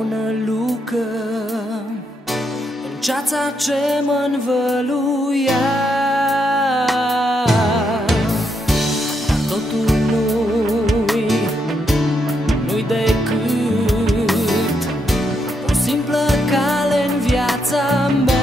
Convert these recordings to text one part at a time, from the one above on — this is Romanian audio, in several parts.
o nălucă În ceața ce mă învăluia Dar totul nu-i, nu-i decât O simplă cale în viața mea.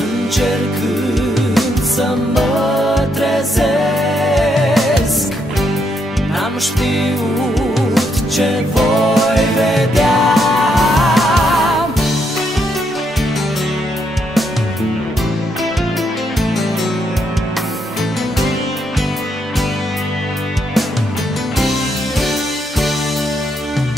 Încercând să mă știut ce voi vedea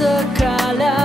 The color.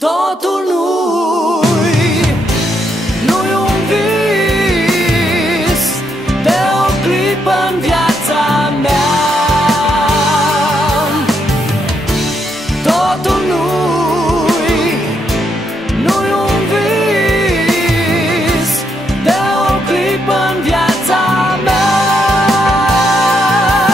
Totul nu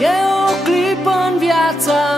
E o clipă în viața